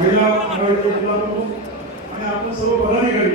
महिला आघाडीचे आणि आपण सर्व पदाधिकारी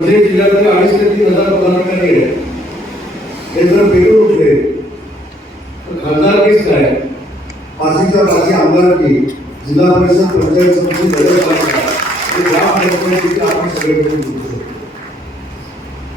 म्हणजे जिल्ह्यामध्ये अडीच ते तीन हज़ार पदाधिकारी आहेत. हे जर पेरू उठले, तर खासदारकीच काय? पाचीच्या पाचही आमदारकी जिल्हा परिषद पंचायत समिती नगरपालिका ग्राम पंचायतीचे आपण सगळे.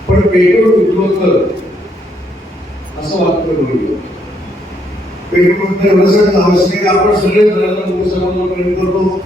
पण पेट्रोल उठलो तर असं वाक्य होईल पेट्रोल उठणं एवढ्यासाठी आवश्यक आपण सगळे प्रेम करतो.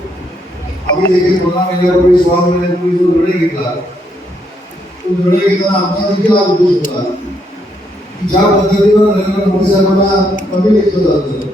आम्ही देखील पंधरा महिन्यापूर्वी सोळा महिन्यापूर्वी जो निर्णय घेतला तो निर्णय घेताना आमचा देखील हा उद्देश होता. ज्या पद्धतीनं नरेंद्र मोदी साहेबांना कमी लेखलं जातं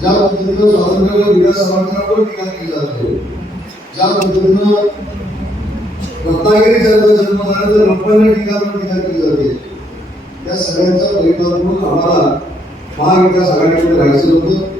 ज्या पद्धतीनं स्वातंत्र्याला विकास सावरकरांवर टीका केली जाते ज्या पद्धतीनं रत्नागिरी जन्म जन्म झाल्यानंतर रप्पाने टीकावर टीका केली जाते त्या सगळ्यांचा परिणाम म्हणून आम्हाला महाविकास आघाडीमध्ये राहायचं होतं.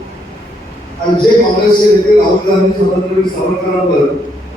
आणि जे काँग्रेसचे नेते राहुल गांधी स्वातंत्र्यवीर सावरकरांवर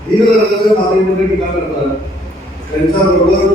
दीनदयाळाच्या पातळीमध्ये टीका करतात त्यांच्याबरोबर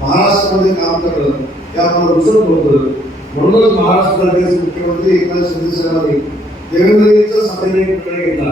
महाराष्ट्रामध्ये काम करणं हे आपण रुचत होतं. म्हणूनच महाराष्ट्र राज्याचे मुख्यमंत्री एकनाथ शिंदे साहेबांनी देवेंद्रजींचा साथीने एक निर्णय घेतला.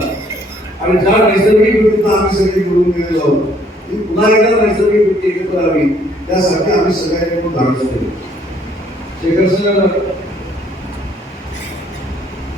आणि ज्या नैसर्गिक युतीनं आम्ही सगळी मिळून गेलेलो आहोत ती पुन्हा एकदा नैसर्गिक युती एकत्र यावी त्यासाठी आम्ही सगळ्यांनी मिळून धाडस शेखर सर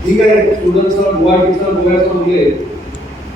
ठीक आहे स्टुडंटचा गुवाहाटीचा गोव्याचा मुले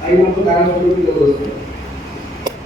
आई मात्र काय स्वरूपी करत असतो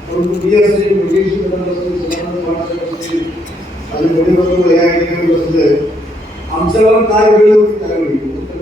परंतु मी असेल योगेशी करत असते सदानंद वाटत असते आणि मोठे बरोबर या ठिकाणी बसले. आमच्यावर काय वेळ होती त्यावेळी? उत्तर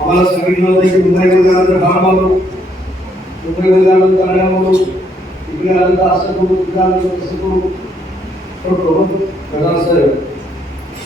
आम्हाला सांगितलं होतं की मुंबईमध्ये आल्यानंतर भाग मारू मुंबईमध्ये आल्यानंतर करण्या मारू इकडे आल्यानंतर असं करू तिकडे आल्यानंतर तसं करू. पण प्रमुख प्रधान साहेब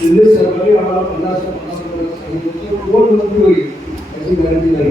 शिंदे सरकारने आम्हाला पन्नास ते पन्नास कोण मंत्री होईल याची गॅरंटी नाही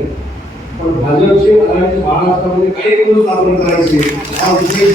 पण भाजपचे आघाडीचे महाराष्ट्रामध्ये काही करून स्थापन करायचे हा विषय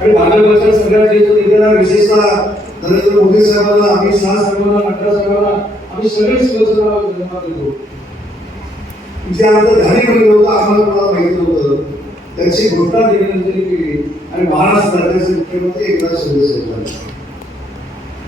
आणि भाजपच्या सगळ्या ज्येष्ठ नेत्यांना विशेषतः नरेंद्र मोदी साहेबांना अमित शहा साहेबांना नड्डा साहेबांना आम्ही सगळे शिवसेना धन्यवाद देतो जे आमचं ध्यानी बनलं होतं आम्हाला कोणाला माहिती नव्हतं त्याची घोषणा देवेंद्रजी केली आणि महाराष्ट्र राज्याचे मुख्यमंत्री एकनाथ शिंदे साहेब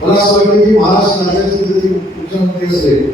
मला असं वाटतं की महाराष्ट्र राज्याचे जरी मुख्यमंत्री असेल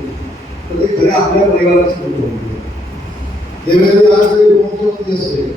तर ते खरे आपल्या परिवाराचे मुख्यमंत्री देवेंद्र आज जरी उपमुख्यमंत्री असेल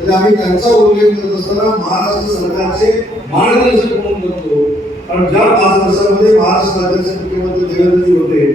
तरी आम्ही त्यांचा उल्लेख करत असताना महाराष्ट्र सरकारचे मार्गदर्शक म्हणून करतो. कारण ज्या पाच वर्षामध्ये महाराष्ट्र राज्याचे मुख्यमंत्री देवेंद्रजी होते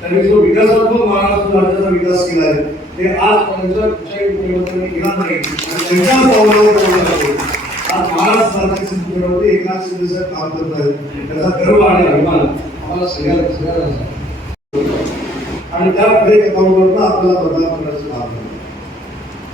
त्यांनी जो विकासात्मक महाराष्ट्र राज्याचा विकास केला आहे ते आजपर्यंत कुठल्याही मुख्यमंत्र्यांनी केला नाही. आणि त्यांच्या पावलावर आज महाराष्ट्र एकनाथ शिंदे साहेब काम करत आहेत त्याचा गर्व आणि अभिमान आम्हाला सगळ्या आणि त्या फेक अकाउंटवरनं आपल्याला बदलाव करण्याचं काम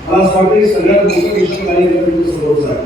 मला असं वाटतं की सगळ्यात मोठं मिशन कार्यकर्त्यांचं समोरच आहे.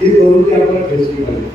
ही प्रवृत्ती आपल्याला फेस पाहिजे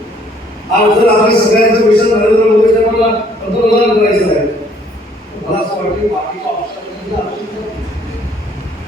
आज जर आपल्या सगळ्यांचं मिशन नरेंद्र मोदी साहेबांना पंतप्रधान करायचं आहे तर मला असं वाटतं बाकीच्या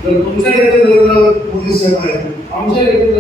जर तुमच्या नेते नरेंद्र मोदी साहेब आहेत आमच्या नेते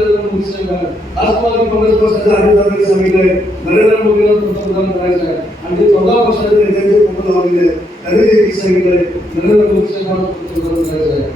काँग्रेस पक्षाच्या अधिकाऱ्यांनी सांगितलंय नरेंद्र मोदीला पंतप्रधान करायचं आहे. आणि ते चौदा पक्षाच्या नेत्यांचे फोटो लावलेले आहेत त्यांनी देखील सांगितलंय नरेंद्र मोदी साहेबांना पंतप्रधान करायचं आहे.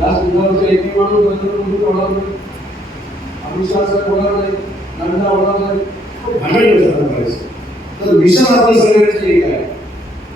लास्ट एक माणूस नरेंद्र मोदी होणार अमित शहा साहेब होणार नाही. नाही. भांडण कशाला करायचं तर मिशन आपण सगळ्यांचं एक आहे.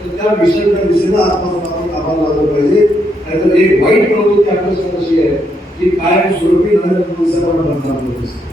तर त्या मिशनच्या दिशेला आत्मासून आपण कामाला लागलं पाहिजे. नाहीतर एक वाईट प्रवृत्ती आपल्यासमोर अशी आहे की कायम स्वरूपी नरेंद्र मोदी साहेबांना बदनाम असते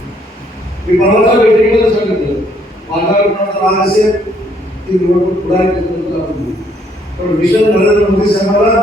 मी परवाच्या बैठकीमध्ये सांगितलं माझ्यावर कोणाचा राग असेल ती निवडणूक पुढे आपण. पण मिशन नरेंद्र मोदी साहेबांना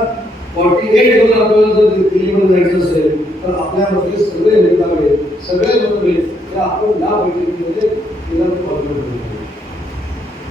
फॉर्टी एट घेऊन आपल्याला जर दिल्लीमध्ये जायचं असेल तर आपल्यामध्ये सगळे नेतावे सगळे मंत्री तर आपण या बैठकीमध्ये तिला प्रॉब्लेम होईल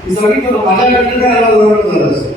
मी सांगितलं ना, माझ्याकडनं काय आला उदाहरण झालं असेल?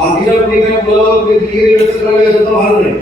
बाकीच्या ठिकाणी काय मुलाला करायला याचा भाग नाही.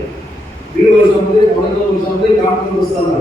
दीड वर्षामध्ये पावणे दोन वर्षामध्ये काम करत असताना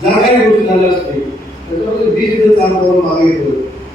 ज्या काही गोष्टी झाल्या असतील त्याच्यामध्ये वीज जिथे काम करून मागे येतो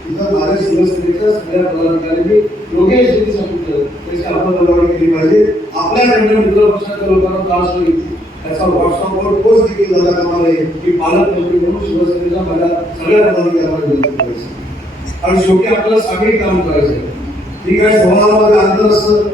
तिथं माझ्या शिवसेनेच्या सगळ्या पदाधिकाऱ्यांनी योग्य शेती सांगितलं. त्याची अंमलबजावणी केली पाहिजे. आपल्याकडनं मित्र पक्षाच्या लोकांना त्रास होईल. त्याचा व्हॉट्सअपवर पोस्ट देखील झाला कामा नये की पालकमंत्री म्हणून शिवसेनेच्या माझ्या सगळ्या पदाधिकाऱ्यांना विनंती करायची. आणि शेवटी आपल्याला सगळी काम करायचं आहे. ठीक आहे समाजामध्ये अंतर असतं.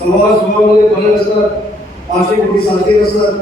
समाज समाजामध्ये फरक असतात. पाचशे कोटी सारखे असतात.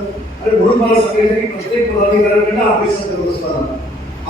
आणि म्हणून मला सांगायचं की प्रत्येक पदाधिकाऱ्यांकडनं अपेक्षा करत असताना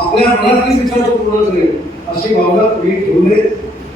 आपल्या मनातली विचार तो पूर्ण करेल अशी भावना तुम्ही ठेवू नये.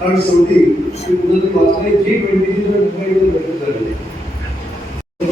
कारण शेवटी ही कुठेतरी वाचणे जी ट्वेंटीची जर मुंबईमध्ये बैठक झाली.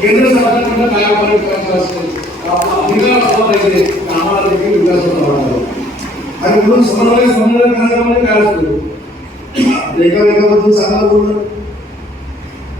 केंद्र सरकारकडनं काय आपण करायचं असेल आपला अधिकार असला पाहिजे आम्हाला देखील विकास होता आणि म्हणून समन्वय समन्वय करण्यामध्ये काय असतो? एकामेकाबद्दल चांगलं बोलणं.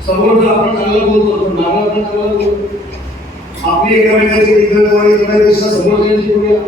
समोर आपण चांगलं बोलतो तर मागं आपण चांगलं बोलतो. आपली एकामेकाची विद्यार्थी करण्यापेक्षा समोरच्यांची बोलूया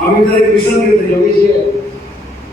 आम्ही तर एक मिशन घेतले योगेश आहे.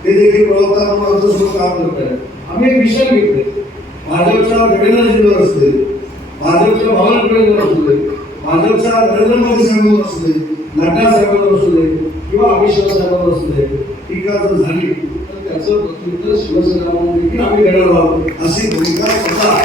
ते देखील प्रवक्ता आमच्यासोबत काम करत आहे. आम्ही एक मिशन घेतले भाजपच्या देवेंद्रजींवर असू दे भाजपच्या बावनकुळेंवर असू दे भाजपच्या नरेंद्र मोदी साहेबांवर असू दे नड्डा साहेबांवर असू दे किंवा अमित शहा साहेबांवर असू दे टीका जर झाली त्याचं प्रत्युत्तर शिवसेना देखील आम्ही देणार आहोत. अशी भूमिका स्वतः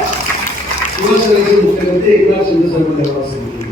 शिवसेनेचे मुख्यमंत्री एकनाथ शिंदे साहेबांनी सांगितली.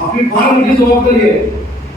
आपली फार मोठी जबाबदारी आहे.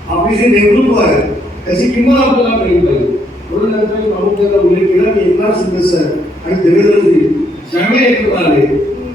आपली जे नेतृत्व आहे त्याची किंमत आपल्याला कळली पाहिजे. म्हणून नंतर मी उल्लेख केला की एकनाथ शिंदे साहेब आणि देवेंद्रजी ज्यावेळी एकत्र आले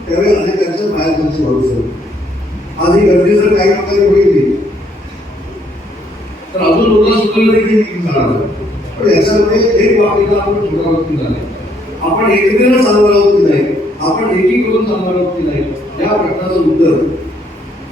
त्यावेळी अधिकाऱ्यांच्या बाहेर त्यांची वाढू शकतो आज ही गर्दी जर काही प्रकारे होईल. तर अजून लोकांना सुधारणा देखील झाला. पण याच्यामध्ये एक बाबतीला आपण चुकावत झाले आपण एकत्रित चालवलं नाही. आपण एकी करून चालवलं नाही. या प्रश्नाचं उत्तर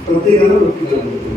प्रत्येकाला प्रत्येकाला द्यावं.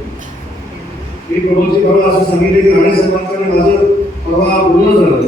मी प्रभूजी परवा असं सांगितले की राणे साहेबांचं माझं परवा बोलणं झालं.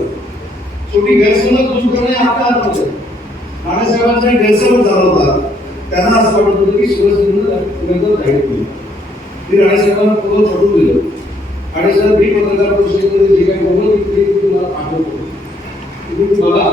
छोटी गैरसमज दूर करणे आपल्या हातात राणे साहेबांचा गैरसमज झाला होता. त्यांना असं वाटत होतं की शिवसेनेनं जाहीर केली. मी राणे साहेबांना पूर्ण सोडून दिलं आणि जर मी पत्रकार परिषदेमध्ये जे काही बोललो ते तुम्हाला पाठवतो. तुम्ही बघा.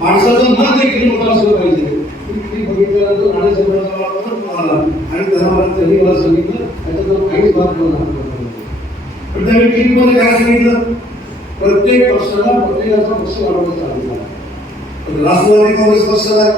माणसाचं मन देखील मोठं असलं पाहिजे. तुम्ही बघितल्यानंतर राणे साहेबांचा मला आणि त्यांना मला त्यांनी मला सांगितलं त्याच्यातून काहीच बात मला पण त्यांनी टीममध्ये काय सांगितलं? प्रत्येक पक्षाला प्रत्येकाचा पक्ष वाढवण्याचा अधिकार आहे. राष्ट्रवादी काँग्रेस पक्षाला आहे,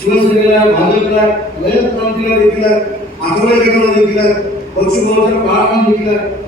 शिवसेनेला भाजपला आहे, रयत क्रांतीला देखील आहे आठवडे देखील आहे पक्ष बहुजन काळाकाळ देखील आहे.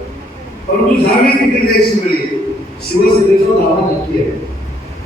परंतु ज्यावेळी तिकीट द्यायची वेळी शिवसेनेचा दावा नक्की आहे.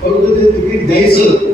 परंतु ते तिकीट द्यायचं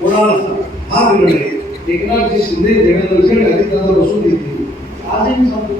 कोणाला हा निर्णय एकनाथ शिंदे देवेंद्रजी आणि अजितदादा बसून घेतली. आजही मी सांगतो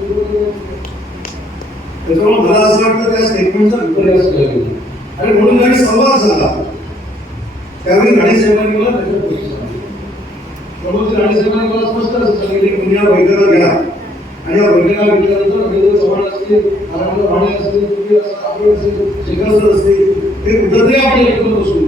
त्याच्यामुळे मला असं वाटतं त्या स्टेटमेंटचा विपर्यास केला आणि म्हणून ज्यावेळी संवाद झाला त्यावेळी राणे साहेबांनी मला त्याच्यात त्यामुळे सांगितल्या. राणे साहेबांनी मला स्पष्ट असं सांगितले पुण्या वैद्यला घ्या. आणि या बैठका घेतल्यानंतर रवींद्र चव्हाण असतील आनंद माने असतील तुम्ही असं आपले असतील शेखर सर असतील ते कुठंतरी आपण एकत्र बसू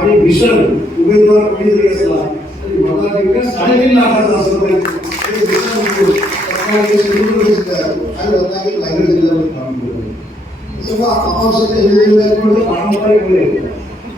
आणि भीषण उमेदवार कोणी जरी असला तरी मताधिक्य साडेतीन लाखाचा असलं पाहिजे हे भीषण उमेदवार रत्नागिरी, सिंधुदुर्ग जिल्ह्यात आणि रत्नागिरी रायगड जिल्ह्यामध्ये काम केलं आहे. त्याच्यामुळे आपापसाच्या वेगवेगळ्या म्हणजे पारंपरिक वेळ आहे.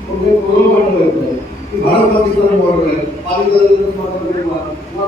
पण ते पूर्व पाठवलं येत नाही. की भारत पाकिस्तान बॉर्डर आहे पाकिस्तान मात्र मार किंवा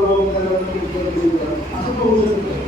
असं करू शकत नाही.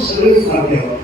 आपण सगळेच सारखे आहोत.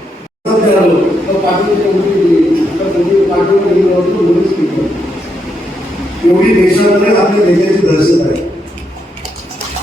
एवढी देशामध्ये आपल्या देशाची दहशत आहे.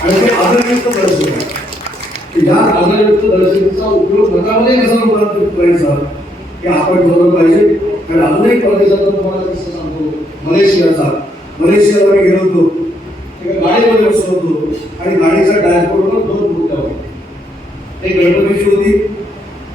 आणि ते आदरयुक्त दहशत आहे. की या आदरयुक्त दहशतीचा उपयोग मतामध्ये कसा रूपांतरित करायचा हे आपण ठरवलं पाहिजे. आणि अनेक एक तुम्हाला किस्सा सांगतो. मलेशियाचा मलेशियाला मी गेलो होतो. गाडीमध्ये बसलो होतो. आणि गाडीच्या डॅशबोर्डवर दोन मुद्दा होता ते गणपतीची होती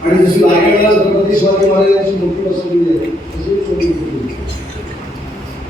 आणि जशी रायगडला छत्रपती शिवाजी महाराजांची मूर्ती बसवली आहे. तशी एक छोटी मूर्ती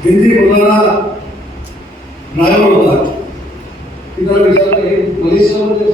हिंदी बोलणारा ड्रायव्हर होता. की त्याला विचारलं हे मलेशियामध्ये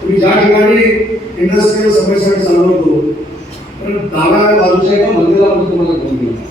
तुम्ही ज्या ठिकाणी इंडस्ट्रियल समस्यासाठी चालवतो तर डाव्या बाजूच्या एका मंदिरामध्ये तुम्हाला घेऊन गेला.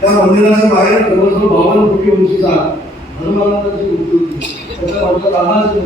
त्या मंदिराच्या बाहेर जवळजवळ बावन्न फुटी उंचीचा हनुमानाची मूर्ती होती. त्याचा बाजूला रामाची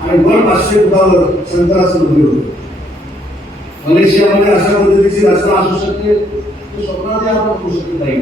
आणि वर पाचशे फुटावर शंकराचं मंदिर होतं. मलेशियामध्ये अशा पद्धतीची रचना असू शकते ते स्वप्नातही आपण करू शकत नाही.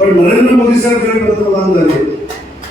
पण नरेंद्र मोदी साहेब पंतप्रधान झाले.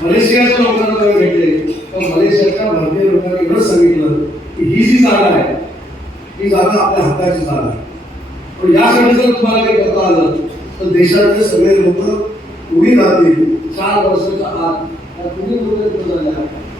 मलेशियाच्या लोकांना जेव्हा भेटले. तर मलेशियाच्या भारतीय लोकांनी एवढंच सांगितलं की ही जी जागा आहे ही जागा आपल्या हक्काची जागा आहे. पण यासाठी जर तुम्हाला काही करता आलं तर देशातले सगळे लोक उभी राहतील. चार वर्षाच्या आत. त्या तुम्ही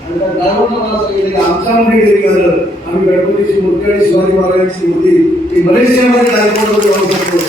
आमच्यामध्ये काही झालं आम्ही गणपतीची मूर्ती आणि शिवाजी महाराजांची मूर्ती ही मलेशियामध्ये डायपोर्टमध्ये जाऊ शकतो ना.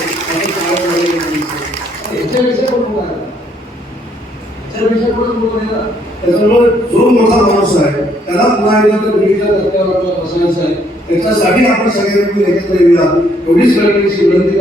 त्याच्यामुळे जो मोठा माणूस आहे त्याला पुन्हा एकदा त्या मुलीच्या धक्क्यावर बसायचं आहे. त्याच्यासाठी आपण सगळ्यांनी एकत्र येऊया. एवढीच करण्याची विनंती